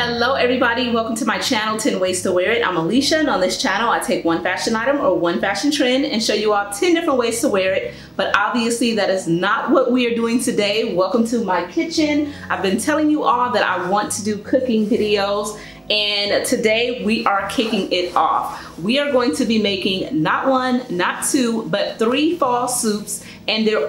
Hello everybody, welcome to my channel 10 Ways to Wear It. I'm Alicia and on this channel I take one fashion item or one fashion trend and show you all 10 different ways to wear it. But obviously that is not what we are doing today. Welcome to my kitchen. I've been telling you all that I want to do cooking videos and today we are kicking it off. We are going to be making not one, not two, but three fall soups and they're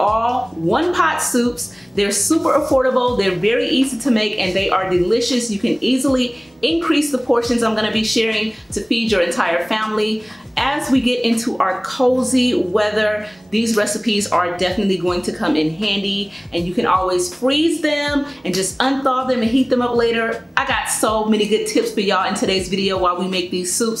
all one pot soups. They're super affordable, they're very easy to make and they are delicious. You can easily increase the portions I'm gonna be sharing to feed your entire family as we get into our cozy weather, these recipes are definitely going to come in handy and you can always freeze them and just unthaw them and heat them up later. I got so many good tips for y'all in today's video while we make these soups.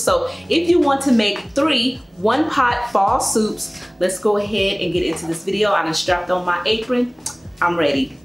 So if you want to make three one pot fall soups, let's go ahead and get into this video. I'm strapped on my apron. I'm ready.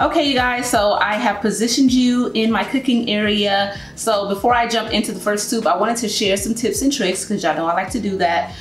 Okay, you guys, so I have positioned you in my cooking area. So before I jump into the first soup, I wanted to share some tips and tricks because y'all know I like to do that.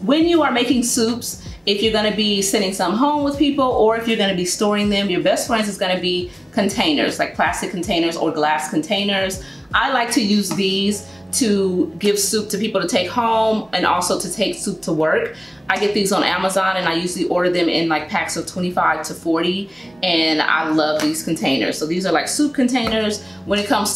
When you are making soups, if you're gonna be sending some home with people or if you're gonna be storing them, your best friends is gonna be containers, like plastic containers or glass containers. I like to use these to give soup to people to take home and also to take soup to work. I get these on Amazon and I usually order them in like packs of 25 to 40 and I love these containers. So these are like soup containers. When it comes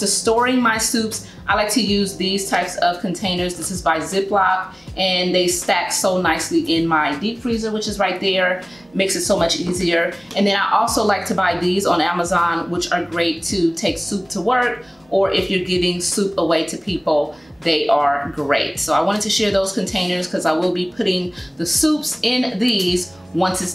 to storing my soups, I like to use these types of containers. This is by Ziploc and they stack so nicely in my deep freezer, which is right there. Makes it so much easier. And then I also like to buy these on Amazon, which are great to take soup to work or if you're giving soup away to people they are great. So I wanted to share those containers because I will be putting the soups in these once it's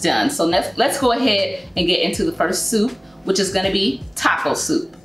done. So let's, go ahead and get into the first soup, which is gonna be taco soup.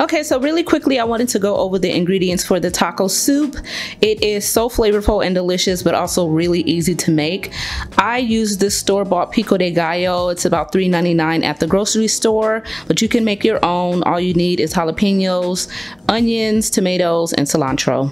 Okay, so really quickly, I wanted to go over the ingredients for the taco soup. It is so flavorful and delicious, but also really easy to make. I use this store-bought pico de gallo. It's about $3.99 at the grocery store, but you can make your own. All you need is jalapenos, onions, tomatoes, and cilantro.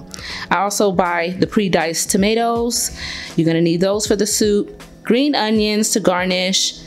I also buy the pre-diced tomatoes. You're gonna need those for the soup. Green onions to garnish,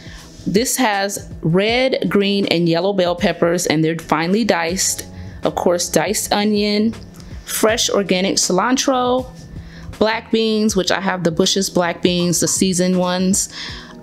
this has red, green, and yellow bell peppers, and they're finely diced. Of course, diced onion, fresh organic cilantro, black beans, which I have the Bush's black beans, the seasoned ones,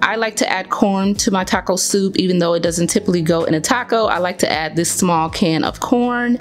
I like to add corn to my taco soup even though it doesn't typically go in a taco. I like to add this small can of corn.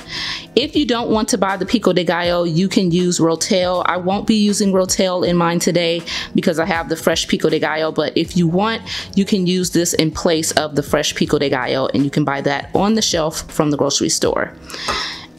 If you don't want to buy the pico de gallo, you can use Rotel. I won't be using Rotel in mine today because I have the fresh pico de gallo, but if you want, you can use this in place of the fresh pico de gallo and you can buy that on the shelf from the grocery store.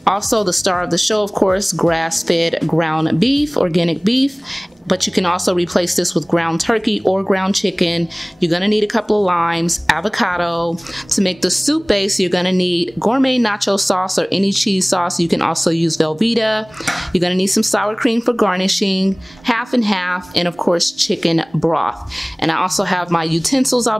Also, the star of the show, of course, grass-fed ground beef, organic beef, but you can also replace this with ground turkey or ground chicken. You're gonna need a couple of limes, avocado. To make the soup base, you're gonna need gourmet nacho sauce or any cheese sauce. You can also use Velveeta. You're gonna need some sour cream for garnishing, half and half, and of course, chicken broth. And I also have my utensils I'll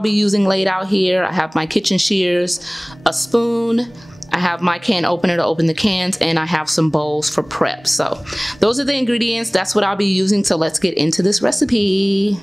be using laid out here. I have my kitchen shears, a spoon, I have my can opener to open the cans and I have some bowls for prep. So those are the ingredients. That's what I'll be using. So let's get into this recipe.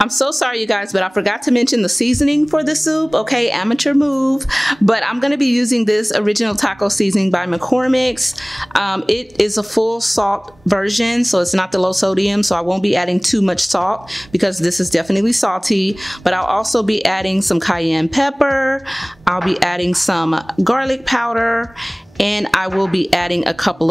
I'm so sorry you guys, but I forgot to mention the seasoning for the soup. Okay, amateur move. But I'm gonna be using this original taco seasoning by McCormick's. Um, it is a full salt version, so it's not the low sodium, so I won't be adding too much salt because this is definitely salty. But I'll also be adding some cayenne pepper. I'll be adding some garlic powder and I will be adding a couple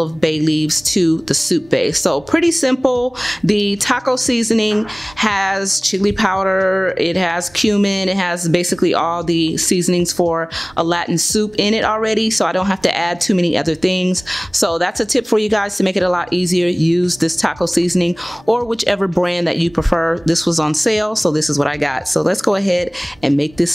of bay leaves to the soup base. So pretty simple. The taco seasoning has chili powder, it has cumin, it has basically all the seasonings for a Latin soup in it already, so I don't have to add too many other things. So that's a tip for you guys to make it a lot easier. Use this taco seasoning or whichever brand that you prefer. This was on sale, so this is what I got. So let's go ahead and make this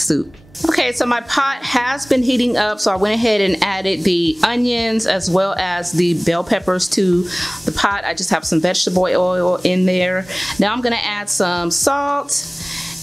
soup. Okay, so my pot has been heating up, so I went ahead and added the onions as well as the bell peppers to the pot. I just have some vegetable oil in there. Now I'm gonna add some salt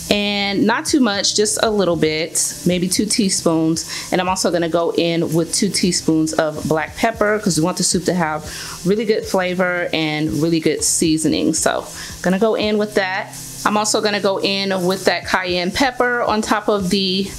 and not too much, just a little bit, maybe two teaspoons. And I'm also gonna go in with two teaspoons of black pepper because we want the soup to have really good flavor and really good seasoning. So I'm gonna go in with that. I'm also gonna go in with that cayenne pepper on top of the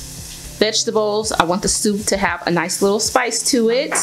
vegetables. I want the soup to have a nice little spice to it.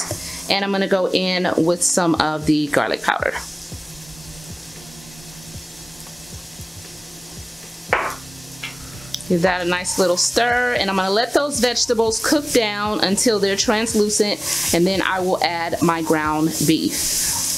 And I'm gonna go in with some of the garlic powder. Give that a nice little stir and I'm gonna let those vegetables cook down until they're translucent and then I will add my ground beef.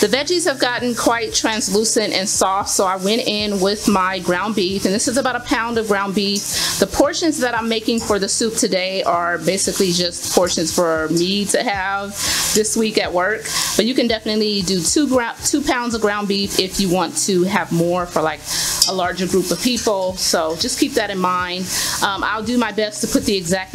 The veggies have gotten quite translucent and soft, so I went in with my ground beef, and this is about a pound of ground beef. The portions that I'm making for the soup today are basically just portions for me to have this week at work, but you can definitely do two, two pounds of ground beef if you want to have more for like a larger group of people, so just keep that in mind. Um, I'll do my best to put the exact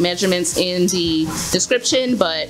measurements in the description, but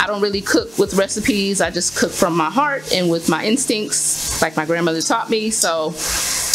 I don't really cook with recipes. I just cook from my heart and with my instincts like my grandmother taught me. So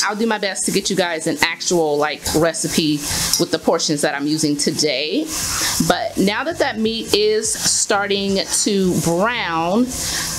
I'll do my best to get you guys an actual like recipe with the portions that I'm using today. But now that that meat is starting to brown,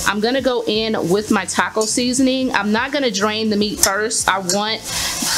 I'm gonna go in with my taco seasoning. I'm not gonna drain the meat first. I want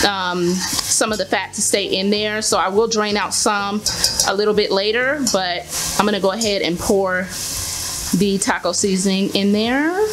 um, some of the fat to stay in there. So I will drain out some a little bit later, but I'm gonna go ahead and pour the taco seasoning in there.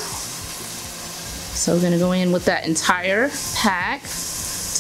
So we're gonna go in with that entire pack to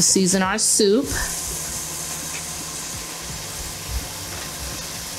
season our soup.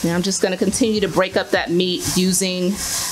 Now I'm just gonna continue to break up that meat using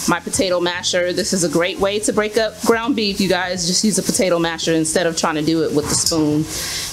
my potato masher. This is a great way to break up ground beef, you guys. Just use a potato masher instead of trying to do it with the spoon.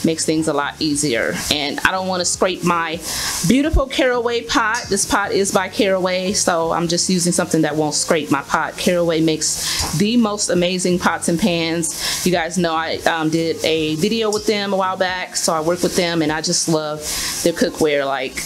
Makes things a lot easier. And I don't wanna scrape my beautiful Caraway pot. This pot is by Caraway, so I'm just using something that won't scrape my pot. Caraway makes the most amazing pots and pans. You guys know I um, did a video with them a while back, so I work with them and I just love their cookware. Like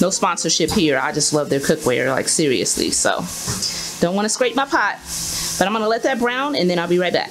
no sponsorship here. I just love their cookware, like seriously. So don't want to scrape my pot, but I'm gonna let that brown and then I'll be right back.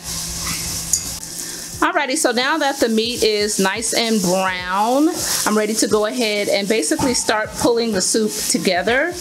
Alrighty, so now that the meat is nice and brown, I'm ready to go ahead and basically start pulling the soup together.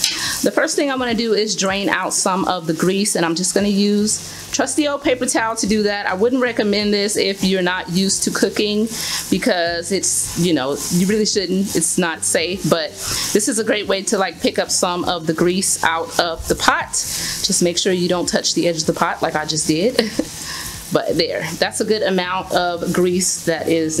The first thing I'm gonna do is drain out some of the grease and I'm just gonna use trusty old paper towel to do that. I wouldn't recommend this if you're not used to cooking because it's, you know, you really shouldn't. It's not safe, but this is a great way to like pick up some of the grease out of the pot. Just make sure you don't touch the edge of the pot like I just did. But there, that's a good amount of grease that is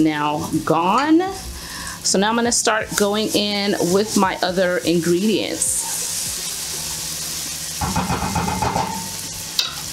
now gone. So now I'm gonna start going in with my other ingredients.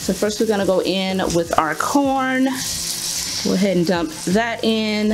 So first we're gonna go in with our corn. Go ahead and dump that in.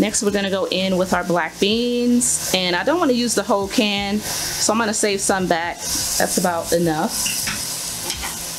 Next we're gonna go in with our black beans. And I don't wanna use the whole can, so I'm gonna save some back. That's about enough.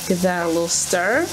Give that a little stir.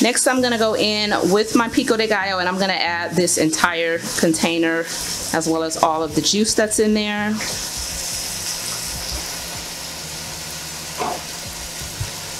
Next, I'm gonna go in with my pico de gallo and I'm gonna add this entire container as well as all of the juice that's in there.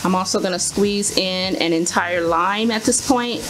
I'm also gonna squeeze in an entire lime at this point.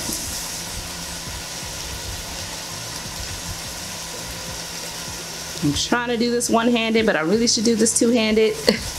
I'm trying to do this one-handed, but I really should do this two-handed.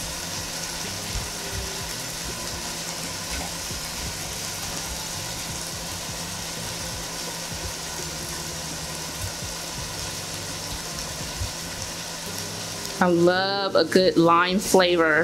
I love a good lime flavor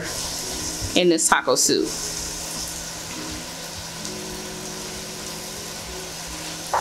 in this taco soup.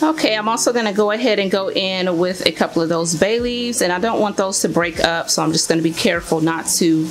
Okay, I'm also gonna go ahead and go in with a couple of those bay leaves and I don't want those to break up so I'm just gonna be careful not to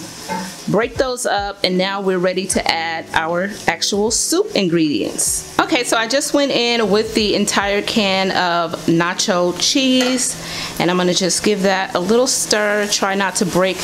break those up and now we're ready to add our actual soup ingredients. Okay, so I just went in with the entire can of nacho cheese and I'm gonna just give that a little stir, try not to break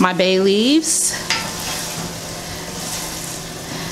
my bay leaves.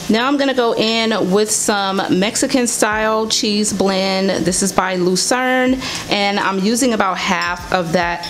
Now I'm gonna go in with some Mexican style cheese blend. This is by Lucerne and I'm using about half of that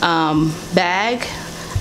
um, bag.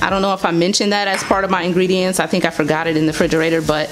I don't know if I mentioned that as part of my ingredients. I think I forgot it in the refrigerator, but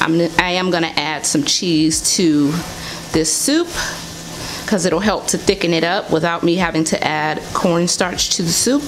I'm, I am gonna add some cheese to this soup because it'll help to thicken it up without me having to add cornstarch to the soup.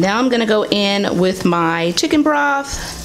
Now I'm gonna go in with my chicken broth.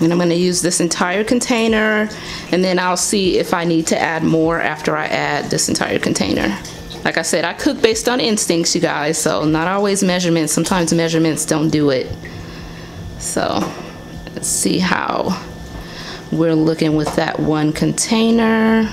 And I'm gonna use this entire container and then I'll see if I need to add more after I add this entire container. Like I said, I cook based on instincts, you guys, so not always measurements. Sometimes measurements don't do it. So let's see how we're looking with that one container.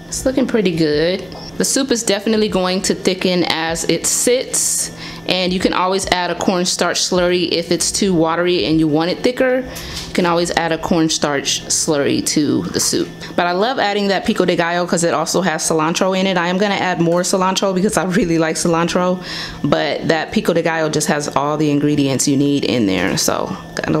It's looking pretty good. The soup is definitely going to thicken as it sits and you can always add a cornstarch slurry if it's too watery and you want it thicker. You can always add a cornstarch slurry to the soup. But I love adding that pico de gallo because it also has cilantro in it. I am going to add more cilantro because I really like cilantro but that pico de gallo just has all the ingredients you need in there. So gonna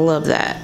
love that.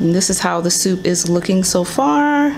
And this is how the soup is looking so far.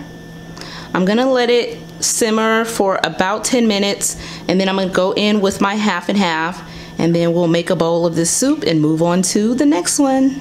I'm gonna let it simmer for about 10 minutes and then I'm gonna go in with my half and half and then we'll make a bowl of this soup and move on to the next one.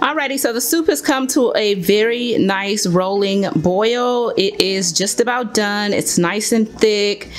Alrighty, so the soup has come to a very nice rolling boil. It is just about done. It's nice and thick.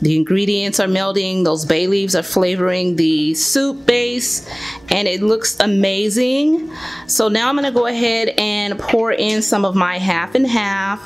The ingredients are melting, those bay leaves are flavoring the soup base, and it looks amazing. So now I'm gonna go ahead and pour in some of my half and half.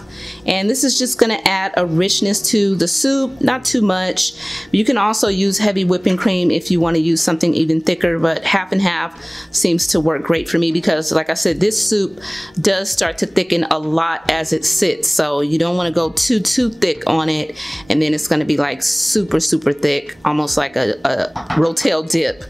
And this is just gonna add a richness to the soup, not too much. You can also use heavy whipping cream if you wanna use something even thicker, but half and half seems to work great for me because like I said, this soup does start to thicken a lot as it sits. So you don't wanna go too, too thick on it. And then it's gonna be like super, super thick, almost like a, a rotel dip.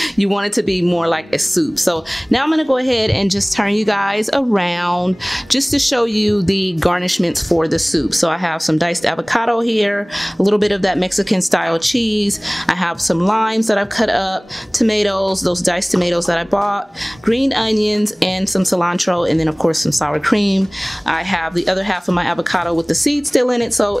you want it to be more like a soup. So now I'm gonna go ahead and just turn you guys around just to show you the garnishments for the soup. So I have some diced avocado here, a little bit of that Mexican style cheese. I have some limes that I've cut up, tomatoes, those diced tomatoes that I bought, green onions, and some cilantro, and then of course some sour cream. I have the other half of my avocado with the seeds still in it, so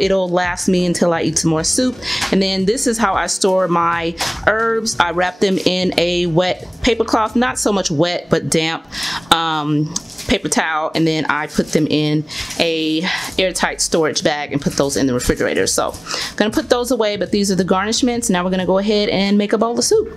it'll last me until I eat some more soup. And then this is how I store my herbs. I wrap them in a wet paper cloth, not so much wet, but damp um, paper towel. And then I put them in a airtight storage bag and put those in the refrigerator. So I'm gonna put those away, but these are the garnishments. Now we're gonna go ahead and make a bowl of soup.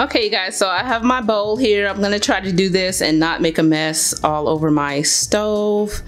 Okay, you guys, so I have my bowl here. I'm gonna try to do this and not make a mess all over my stove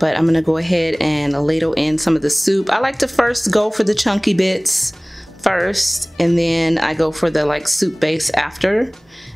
but I'm gonna go ahead and ladle in some of the soup. I like to first go for the chunky bits first and then I go for the like soup base after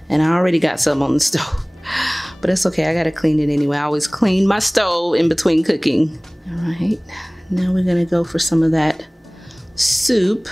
and I already got some on the stove but it's okay I gotta clean it anyway I always clean my stove in between cooking all right now we're gonna go for some of that soup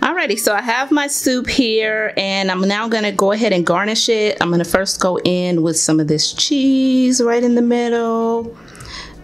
Alrighty, so I have my soup here and I'm now gonna go ahead and garnish it. I'm gonna first go in with some of this cheese right in the middle.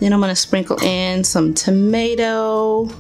Then I'm gonna sprinkle in some tomato.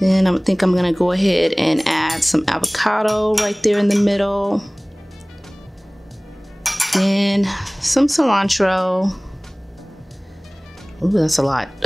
Then I think I'm gonna go ahead and add some avocado right there in the middle. Then some cilantro. Ooh, that's a lot.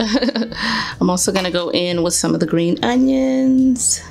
I'm also gonna go in with some of the green onions.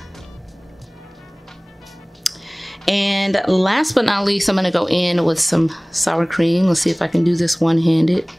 And last but not least, I'm gonna go in with some sour cream. Let's see if I can do this one-handed.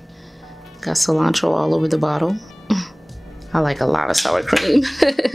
Got cilantro all over the bottle. I like a lot of sour cream.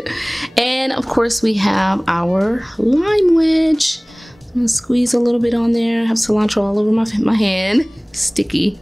and of course we have our lime wedge. I'm gonna squeeze a little bit on there. I have cilantro all over my, my hand, sticky.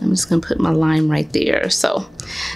I'm just gonna put my lime right there. So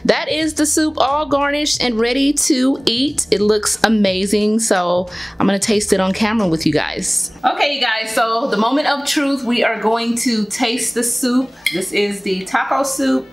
that is the soup all garnished and ready to eat. It looks amazing. So I'm gonna taste it on camera with you guys. Okay, you guys, so the moment of truth, we are going to taste the soup. This is the taco soup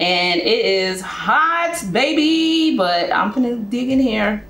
and it is hot, baby, but I'm gonna dig in here.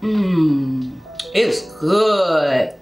Mmm. It's good.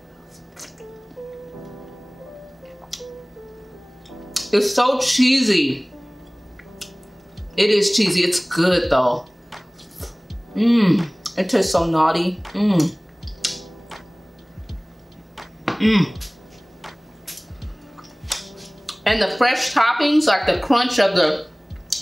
It's so cheesy. It is cheesy. It's good though. Mmm. It tastes so naughty. Mmm. Mmm. And the fresh toppings, like the crunch of the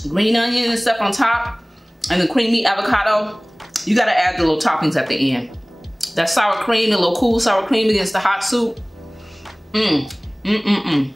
green onion and stuff on top, and the creamy avocado, you gotta add the little toppings at the end. That sour cream, the little cool sour cream against the hot soup. Mmm, mmm, mmm, mmm.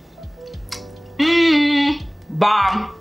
Mmm, bomb.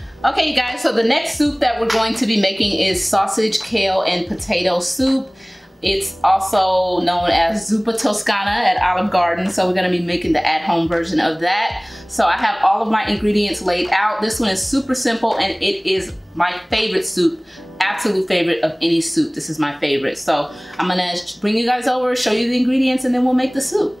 Okay, you guys, so the next soup that we're going to be making is sausage, kale, and potato soup. It's also known as zuppa toscana at Olive Garden, so we're gonna be making the at-home version of that. So I have all of my ingredients laid out. This one is super simple and it is my favorite soup absolute favorite of any soup. This is my favorite. So I'm gonna bring you guys over, show you the ingredients, and then we'll make the soup.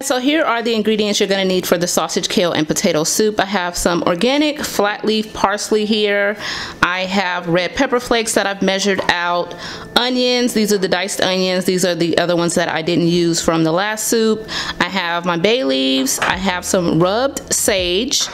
So here are the ingredients you're going to need for the sausage, kale, and potato soup. I have some organic flat leaf parsley here. I have red pepper flakes that I've measured out. Onions, these are the diced onions. These are the other ones that I didn't use from the last soup. I have my bay leaves. I have some rubbed sage.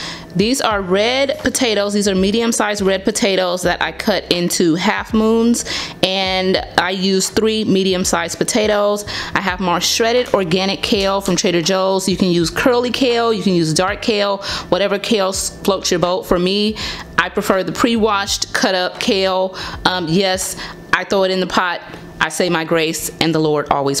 These are red potatoes. These are medium-sized red potatoes that I cut into half moons and I use three medium-sized potatoes. I have more shredded organic kale from Trader Joe's. You can use curly kale, you can use dark kale, whatever kale floats your boat. For me, I prefer the pre-washed cut up kale. Um, yes, I throw it in the pot I say my grace and the Lord always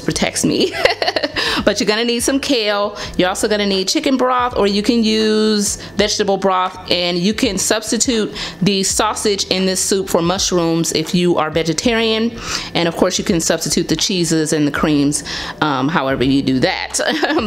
protects me. but you're gonna need some kale. You're also gonna need chicken broth or you can use vegetable broth and you can substitute the sausage in this soup for mushrooms if you are vegetarian. And of course you can substitute the cheeses and the creams um, however you do that.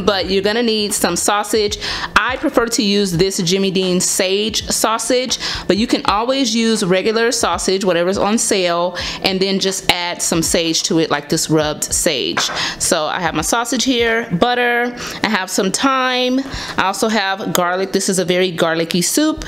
but you're gonna need some sausage. I prefer to use this Jimmy Dean sage sausage, but you can always use regular sausage, whatever's on sale, and then just add some sage sage to it like this rubbed sage. So I have my sausage here, butter, I have some thyme, I also have garlic. This is a very garlicky soup.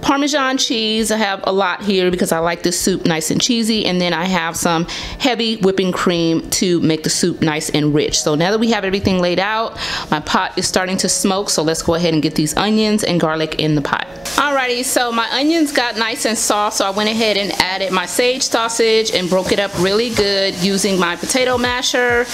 Parmesan cheese, I have a lot here because I like this soup nice and cheesy. And then I have some heavy whipping cream to make the soup nice and rich. So now that we have everything laid out, my pot is starting to smoke. So let's go ahead and get these onions and garlic in the pot. Alrighty, so my onions got nice and soft, so I went ahead and added my sage sausage and broke it up really good using my potato masher.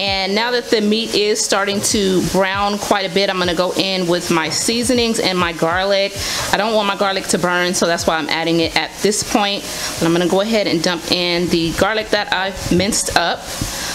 And now that the meat is starting to brown quite a bit, I'm gonna go in with my seasonings and my garlic. I don't want my garlic to burn, so that's why I'm adding it at this point. But I'm gonna go ahead and dump in the garlic that I've minced up.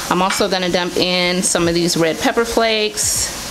I'm also gonna dump in some of these red pepper flakes,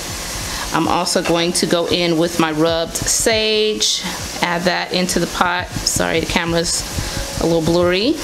I'm also going to go in with my rubbed sage, add that into the pot. Sorry, the camera's a little blurry.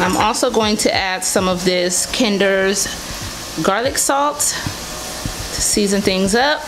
I'm also going to add some of this Kinder's garlic salt to season things up.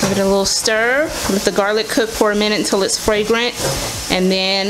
Give it a little stir. Let the garlic cook for a minute until it's fragrant. And then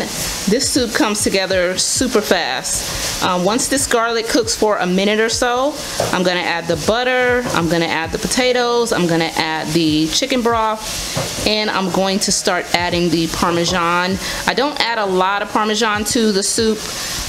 this soup comes together super fast. Um, once this garlic cooks for a minute or so, I'm gonna add the butter, I'm gonna add the potatoes, I'm gonna add the chicken broth, and I'm going to start adding the Parmesan. I don't add a lot of Parmesan to the soup.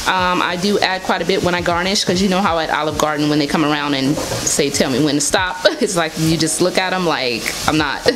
Um, I do add quite a bit when I garnish because you know how at Olive Garden when they come around and say tell me when to stop it's like you just look at them like I'm not.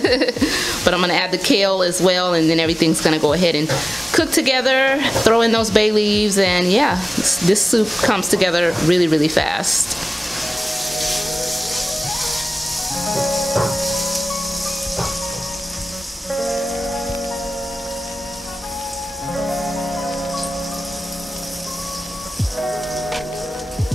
But I'm gonna add the kale as well and then everything's gonna go ahead and cook together throw in those bay leaves and yeah this, this soup comes together really really fast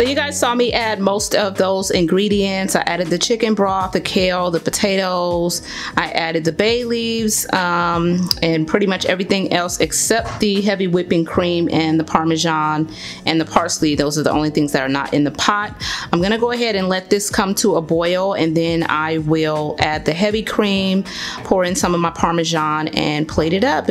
So you guys saw me add most of those ingredients. I added the chicken broth, the kale, the potatoes. I added the bay leaves um, and pretty much everything else except the heavy whipping cream and the Parmesan and the parsley. Those are the only things that are not in the pot. I'm gonna go ahead and let this come to a boil and then I will add the heavy cream, pour in some of my Parmesan and plate it up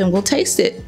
and we'll taste it.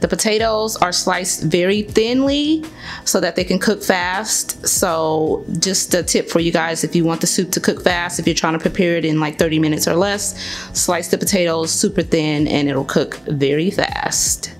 The potatoes are sliced very thinly so that they can cook fast. So just a tip for you guys, if you want the soup to cook fast, if you're trying to prepare it in like 30 minutes or less, slice the potatoes super thin and it'll cook very fast.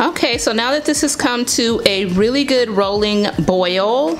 Okay, so now that this has come to a really good rolling boil,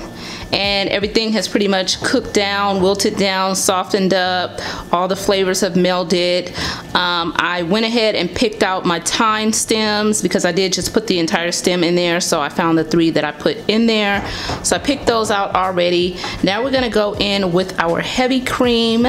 and everything has pretty much cooked down, wilted down, softened up. All the flavors have melded. Um, I went ahead and picked out my thyme stems because I did just put the entire stem in there. So I found the three that I put in there. So I picked those out already. Now we're gonna go in with our heavy cream.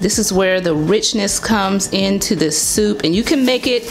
This is where the richness comes into the soup and you can make it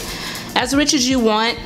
as rich as you want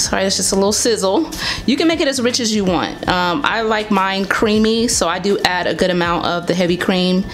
sorry it's just a little sizzle. You can make it as rich as you want. Um, I like mine creamy so I do add a good amount of the heavy cream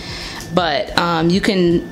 but um, you can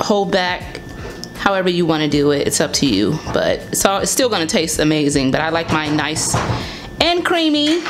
hold back however you want to do it it's up to you but it's, it's still going to taste amazing but I like mine nice and creamy.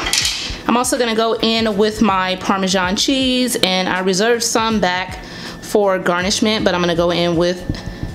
I'm also going to go in with my Parmesan cheese and I reserved some back for garnishment but I'm going to go in with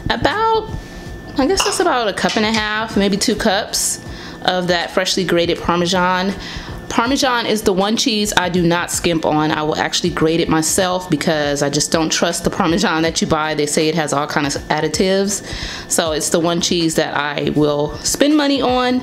about I guess that's about a cup and a half, maybe two cups of that freshly grated Parmesan. Parmesan is the one cheese I do not skimp on. I will actually grate it myself because I just don't trust the Parmesan that you buy. They say it has all kinds of additives. So it's the one cheese that I will spend money on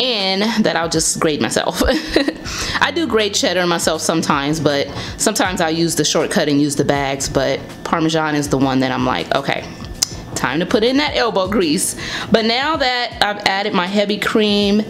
and that I'll just grate myself. I do grate cheddar myself sometimes, but sometimes I'll use the shortcut and use the bags, but Parmesan is the one that I'm like, okay, time to put in that elbow grease. But now that I've added my heavy cream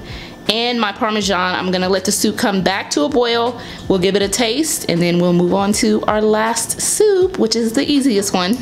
and my Parmesan, I'm gonna let the soup come back to a boil. We'll give it a taste and then we'll move on to our last soup, which is the easiest one.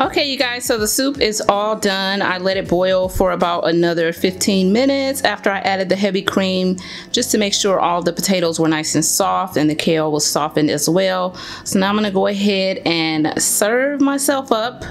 Okay, you guys, so the soup is all done. I let it boil for about another 15 minutes after I added the heavy cream, just to make sure all the potatoes were nice and soft and the kale was softened as well. So now I'm gonna go ahead and serve myself up.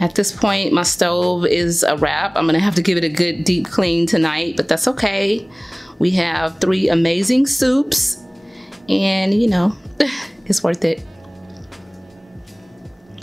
At this point, my stove is a wrap. I'm gonna have to give it a good deep clean tonight, but that's okay. We have three amazing soups and you know, it's worth it.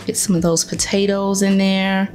Get some of those potatoes in there.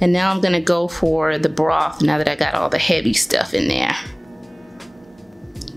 And now I'm gonna go for the broth now that I got all the heavy stuff in there.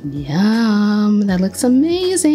Yum, that looks amazing.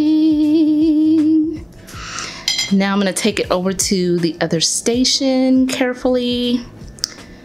Now I'm gonna take it over to the other station carefully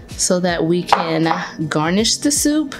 so that we can garnish the soup.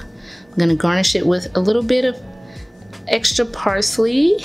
I'm gonna garnish it with a little bit of extra parsley.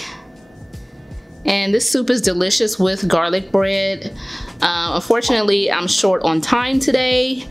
And this soup is delicious with garlic bread. Uh, unfortunately, I'm short on time today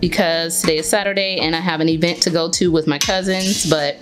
because today is Saturday and I have an event to go to with my cousins, but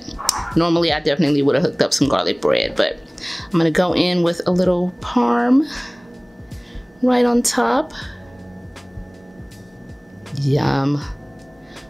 normally I definitely would have hooked up some garlic bread, but I'm gonna go in with a little parm right on top. Yum.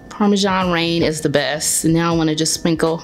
Parmesan rain is the best. Now I wanna just sprinkle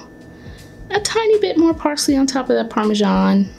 a tiny bit more parsley on top of that Parmesan.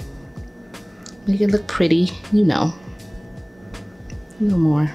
Make it look pretty, you know. A little more.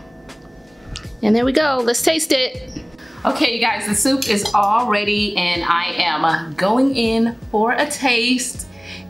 And there we go, let's taste it. Okay, you guys, the soup is all ready and I am going in for a taste.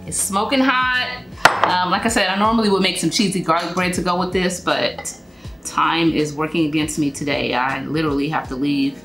It's smoking hot. Um, like I said, I normally would make some cheesy garlic bread to go with this, but time is working against me today. I literally have to leave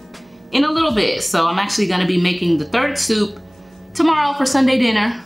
in a little bit. So I'm actually gonna be making the third soup tomorrow for Sunday dinner.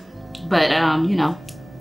But um, you know,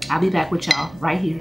I'll be back with y'all right here.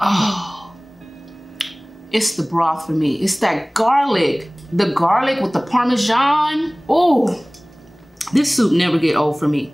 Oh, it's the broth for me. It's that garlic, the garlic with the Parmesan. Oh, this soup never get old for me.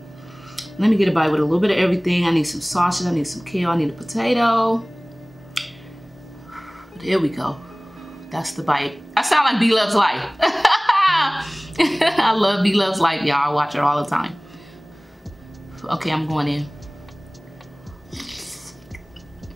Let me get a bite with a little bit of everything. I need some sausage, I need some kale, I need a potato. There we go. That's the bite. I sound like B Loves Life. I love B Loves Life, y'all. I watch it all the time. Okay, I'm going in.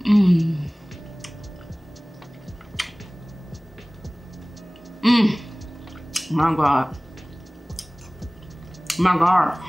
Mmm. Mmm. My God. My God.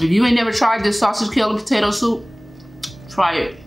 If you ain't never tried this sausage kale and potato soup, try it.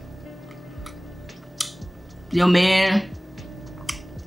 Your man,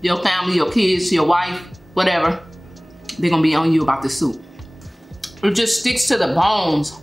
your family, your kids, your wife, whatever, they're gonna be on you about the soup. It just sticks to the bones,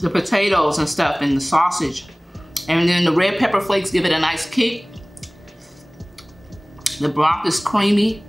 the potatoes and stuff and the sausage. And then the red pepper flakes give it a nice kick. The broth is creamy.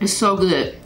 It's so good.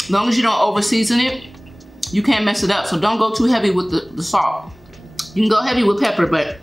As long as you don't over season it, you can't mess it up. So don't go too heavy with the, the salt. You can go heavy with pepper, but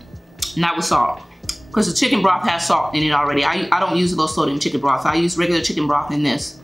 not with salt. Because the chicken broth has salt in it already. I, I don't use low sodium chicken broth. I use regular chicken broth in this.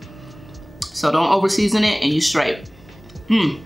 So don't over season it and you straight. Mmm.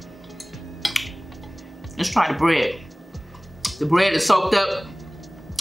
Let's try the bread. The bread is soaked up.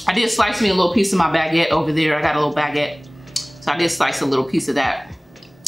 I did slice me a little piece of my baguette over there. I got a little baguette. So I did slice a little piece of that.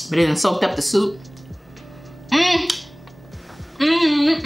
But it soaked up the soup. Mmm, mmm,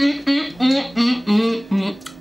mmm.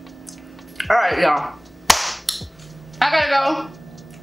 All right, y'all. I gotta go.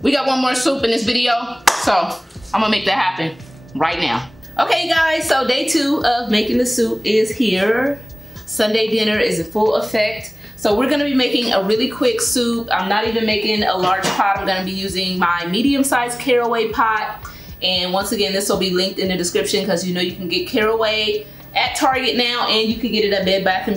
We got one more soup in this video. So I'm gonna make that happen right now. Okay guys, so day two of making the soup is here. Sunday dinner is in full effect. So we're gonna be making a really quick soup. I'm not even making a large pot. I'm gonna be using my medium-sized caraway pot. And once again, this will be linked in the description because you know you can get caraway at Target now and you can get it at Bed Bath &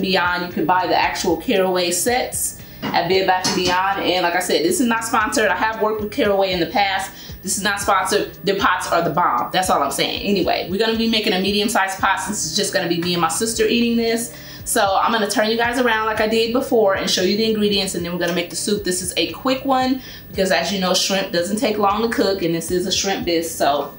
Beyond. You can buy the actual caraway sets at Bed Bath & Beyond. And like I said, this is not sponsored. I have worked with caraway in the past. This is not sponsored. Their pots are the bomb. That's all I'm saying. Anyway, we're gonna be making a medium-sized pot since it's just gonna be me and my sister eating this. So I'm gonna turn you guys around like I did before and show you the ingredients and then we're gonna make the soup. This is a quick one because as you know, shrimp doesn't take long to cook and this is a shrimp bisque. So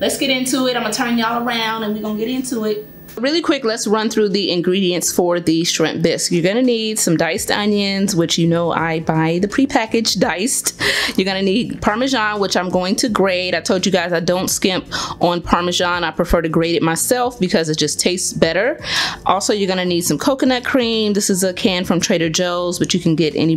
let's get into it. I'm gonna turn y'all around and we're gonna get into it. Really quick, let's run through the ingredients for the shrimp bisque. You're gonna need some diced onions, which you know I buy the prepackaged diced. You're gonna need Parmesan, which I'm going to grate. I told you guys I don't skimp on Parmesan. I prefer to grate it myself because it just tastes better. Also, you're gonna need some coconut cream. This is a can from Trader Joe's, but you can get any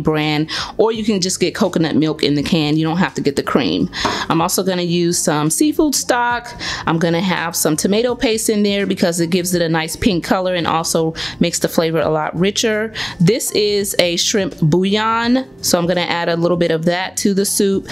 brand, or you can just get coconut milk in the can. You don't have to get the cream. I'm also gonna use some seafood stock. I'm gonna have some tomato paste in there because it gives gives it a nice pink color and also makes the flavor a lot richer. This is a shrimp bouillon, so I'm gonna add a little bit of that to the soup.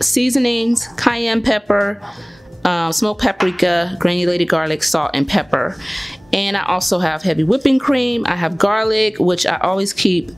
Seasonings, cayenne pepper, um, smoked paprika, granulated garlic, salt, and pepper. And I also have heavy whipping cream. I have garlic, which I always keep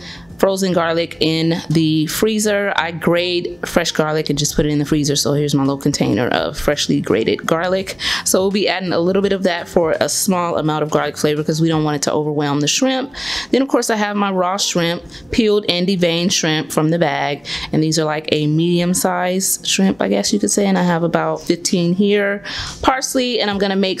frozen garlic in the freezer. I grate fresh garlic and just put it in the freezer. So here's my little container of freshly grated garlic. So we'll be adding a little bit of that for a small amount of garlic flavor because we don't want it to overwhelm the shrimp. Then of course I have my raw shrimp, peeled and deveined shrimp from the bag. And these are like a medium sized shrimp, I guess you could say. And I have about 15 here. Parsley, and I'm gonna make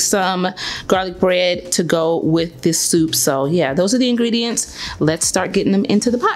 some garlic bread to go with this soup. So yeah, those are the ingredients. Let's start getting them into the pot.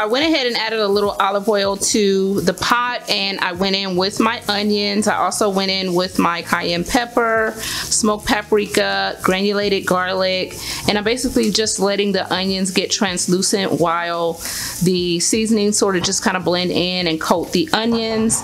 I went ahead and added a little olive oil to the pot and I went in with my onions. I also went in with my cayenne pepper, smoked paprika, granulated garlic, and I'm basically just letting the onions get translucent while the seasoning sort of just kind of blend in and coat the onions.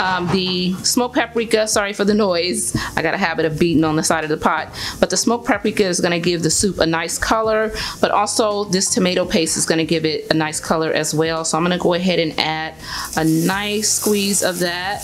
Um, the smoked paprika, sorry for the noise, I got a habit of beating on the side of the pot, but the smoked paprika is gonna give the soup a nice color, but also this tomato paste is gonna give it a nice color as well. So I'm gonna go ahead and add a nice squeeze of that.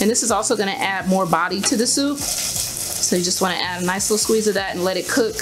And this is also gonna add more body to the soup. So you just wanna add a nice little squeeze of that and let it cook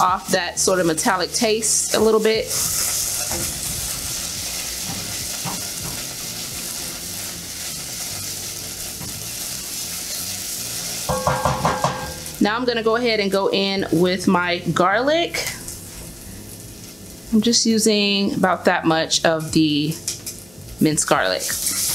off that sort of metallic taste a little bit. Now I'm gonna go ahead and go in with my garlic. I'm just using about that much of the minced garlic.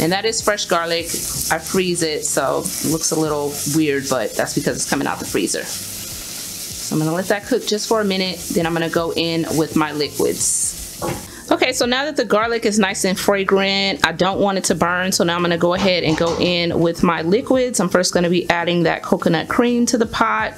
And that is fresh garlic. I freeze it, so it looks a little weird, but that's because it's coming out the freezer. So I'm gonna let that cook just for a minute, then I'm gonna go in with my liquids. Okay, so now that the garlic is nice and fragrant, I don't want it to burn, so now I'm gonna go ahead and go in with my liquids. I'm first gonna be adding that coconut cream to the pot.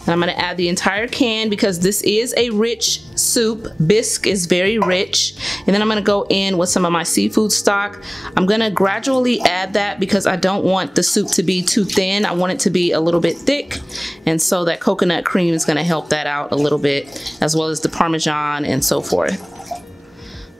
And I'm gonna add the entire can because this is a rich soup. Bisque is very rich. And then I'm gonna go in with some of my seafood stock. I'm gonna gradually add that because I don't want the soup to be too thin. I want it to be a little bit thick. And so that coconut cream is gonna help that out a little bit as well as the Parmesan and so forth.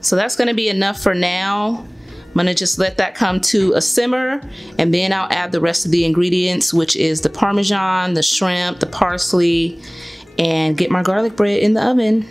So that's gonna be enough for now. I'm gonna just let that come to a simmer and then I'll add the rest of the ingredients, which is the Parmesan, the shrimp, the parsley, and get my garlic bread in the oven.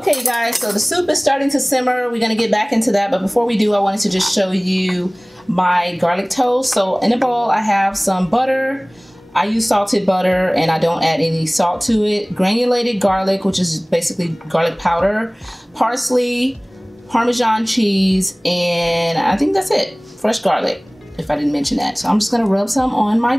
Okay guys, so the soup is starting to simmer. We're gonna get back into that, but before we do, I wanted to just show you my garlic toast. So in a bowl, I have some butter. I use salted butter and I don't add any salt to it. Granulated garlic, which is basically garlic powder, parsley, Parmesan cheese, and I think that's it. Fresh garlic, if I didn't mention that. So I'm just gonna rub some on my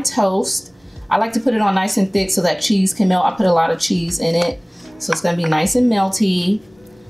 toast. I like to put it on nice and thick so that cheese can melt. I put a lot of cheese in it. So it's gonna be nice and melty.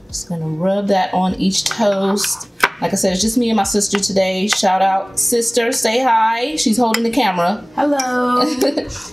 Just gonna rub that on each toast. Like I said, it's just me and my sister today. Shout out, sister, say hi. She's holding the camera. Hello.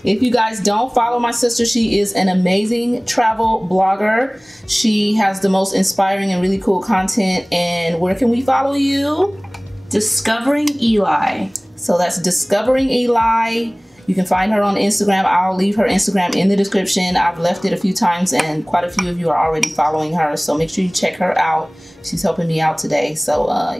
if you guys don't follow my sister, she is an amazing travel blogger. She has the most inspiring and really cool content. And where can we follow you? Discovering Eli. So that's Discovering Eli. You can find her on Instagram. I'll leave her Instagram in the description. I've left it a few times and quite a few of you are already following her. So make sure you check her out. She's helping me out today. So uh,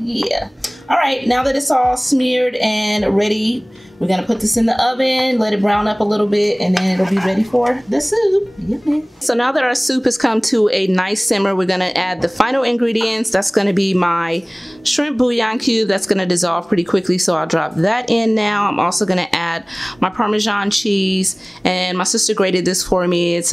yeah. All right, now that it's all smeared and ready, we're gonna put this in the oven, let it brown up a little bit, and then it'll be ready for the soup. Yummy. So now that our soup has come to a nice simmer, we're gonna add the final ingredients. That's gonna be my shrimp bouillon cube. That's gonna dissolve pretty quickly, so I'll drop that in now. I'm also gonna add my Parmesan cheese, and my sister grated this for me. It's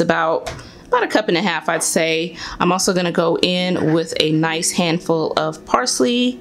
about about a cup and a half, I'd say. I'm also gonna go in with a nice handful of parsley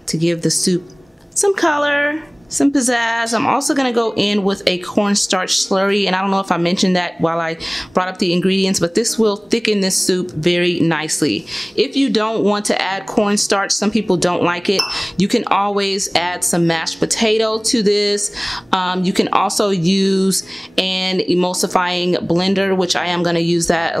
to give the soup some color some pizzazz. I'm also gonna go in with a cornstarch slurry and I don't know if I mentioned that while I brought up the ingredients but this will thicken this soup very nicely. If you don't want to add cornstarch, some people don't like it, you can always add some mashed potato to this. Um, you can also use an emulsifying blender which I am gonna use that a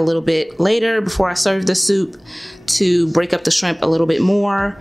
little bit later before I serve the soup to break up the shrimp a little bit more.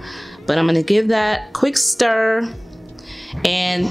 But I'm gonna give that quick stir and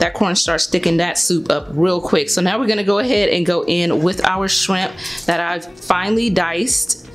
that cornstarch sticking that soup up real quick. So now we're gonna go ahead and go in with our shrimp that I've finely diced.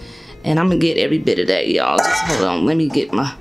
And I'm gonna get every bit of that, y'all. Just hold on, let me get my,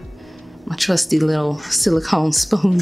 my trusty little silicone spoon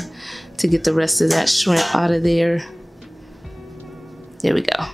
to get the rest of that shrimp out of there. There we go.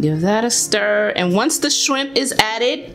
Give that a stir. And once the shrimp is added,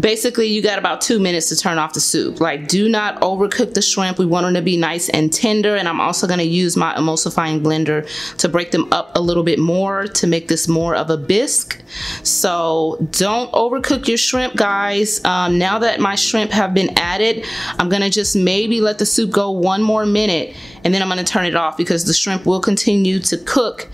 basically you got about two minutes to turn off the soup. Like do not overcook the shrimp. We want them to be nice and tender and I'm also going to use my emulsifying blender to break them up a little bit more to make this more of a bisque. So don't overcook your shrimp guys. Um, now that my shrimp have been added I'm gonna just maybe let the soup go one more minute and then I'm gonna turn it off because the shrimp will continue to cook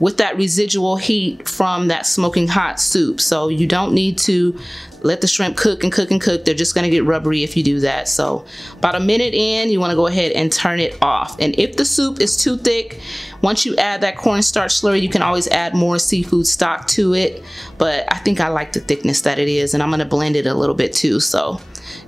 with that residual heat from that smoking hot soup so you don't need to let the shrimp cook and cook and cook. They're just gonna get rubbery if you do that. So about a minute in, you wanna go ahead and turn it off. And if the soup is too thick, once you add that cornstarch slurry, you can always add more seafood stock to it. But I think I like the thickness that it is and I'm gonna blend it a little bit too. So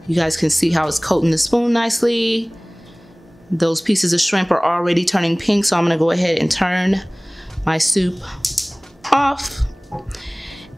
you guys can see how it's coating the spoon nicely. Those pieces of shrimp are already turning pink, so I'm gonna go ahead and turn my soup off.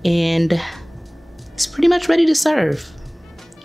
And it's pretty much ready to serve.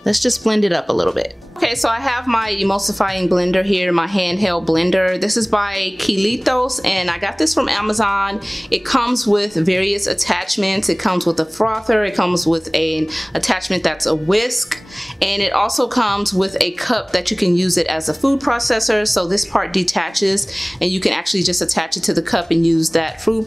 Let's just blend it up a little bit. Okay, so I have my emulsifying blender here, my handheld blender. This is by Keylitos and I got this from Amazon. It comes with various attachments. It comes with a frother. It comes with an attachment that's a whisk. And it also comes with a cup that you can use it as a food processor. So this part detaches and you can actually just attach it to the cup and use that food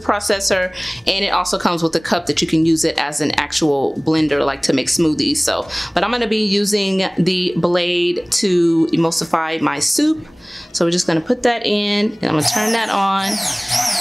processor. And it also comes with a cup that you can use it as an actual blender like to make smoothies. So, but I'm gonna be using the blade to emulsify my soup. So we're just gonna put that in and I'm gonna turn that on.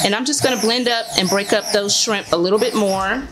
And I'm just gonna blend up and break up those shrimp a little bit more.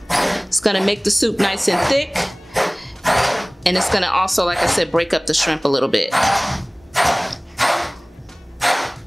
It's gonna make the soup nice and thick. And it's gonna also, like I said, break up the shrimp a little bit.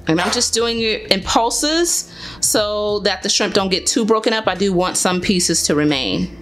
And I'm just doing it in pulses so that the shrimp don't get too broken up. I do want some pieces to remain.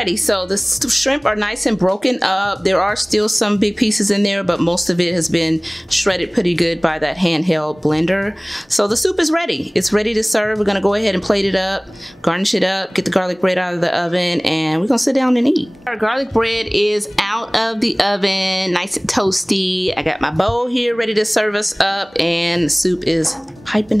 So the shrimp are nice and broken up. There are still some big pieces in there, but most of it has been shredded pretty good by that handheld blender. So the soup is ready. It's ready to serve. We're gonna go ahead and plate it up, garnish it up, get the garlic bread out of the oven, and we're gonna sit down and eat. Our garlic bread is out of the oven, nice and toasty. I got my bowl here ready to serve us up, and soup is piping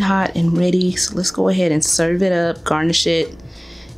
hot and ready. So let's go ahead and serve it up, garnish it,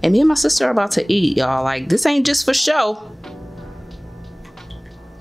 and me and my sister are about to eat, y'all. Like, this ain't just for show.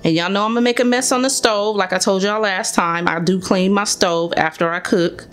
And y'all know I'm gonna make a mess on the stove. Like I told y'all last time, I do clean my stove after I cook.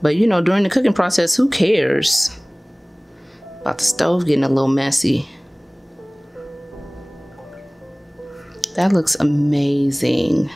But you know, during the cooking process, who cares? About the stove getting a little messy. That looks amazing.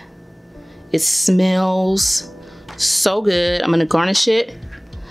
It smells so good. I'm gonna garnish it.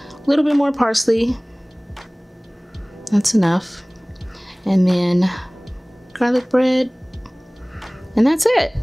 A little bit more parsley, that's enough. And then garlic bread. And that's it.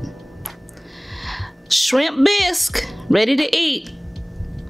Shrimp bisque, ready to eat.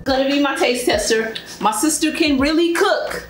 Gonna be my taste tester. My sister can really cook.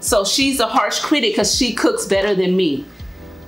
So she's a harsh critic because she cooks better than me.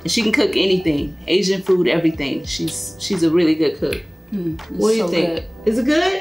And she can cook anything, Asian food, everything. She's she's a really good cook. Mm, what do you so think? Good. Is it good?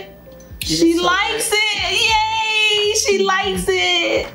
It she so likes good. it. Yay! She likes it.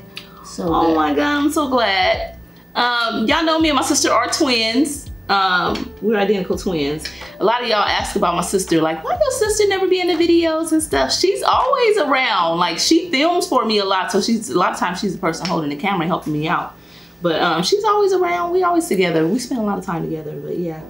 So oh my god, I'm so glad. Um, y'all know me and my sister are twins. Um, we're identical twins. A lot of y'all ask about my sister, like, why your sister never be in the videos and stuff? She's always around. Like, she films for me a lot, so she's a lot of times she's the person holding the camera helping me out. But um, she's always around. We always together. We spend a lot of time together. But yeah,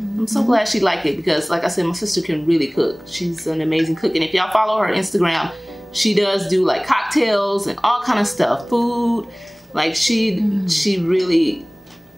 I'm so glad she liked it because, like I said, my sister can really cook. She's an amazing cook. And if y'all follow her Instagram, she does do like cocktails and all kind of stuff, food. Like she, mm. she really,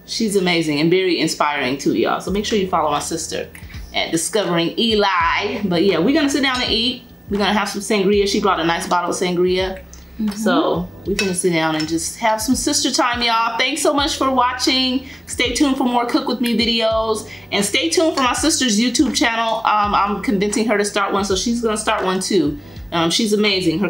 she's amazing and very inspiring too, y'all. So make sure you follow my sister at Discovering Eli. But yeah, we're gonna sit down and eat. We're gonna have some sangria. She brought a nice bottle of sangria. Mm -hmm. So we're gonna sit down and just have some sister time, y'all. Thanks so much for watching. Stay tuned for more Cook With Me videos. And stay tuned for my sister's YouTube channel. Um, I'm convincing her to start one, so she's gonna start one too. Um, she's amazing. Her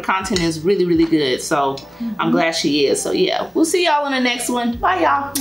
content is really, really good. So mm -hmm. I'm glad she is. So yeah, we'll see y'all in the next one. Bye, y'all.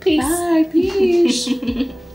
Peace. Bye. Peace.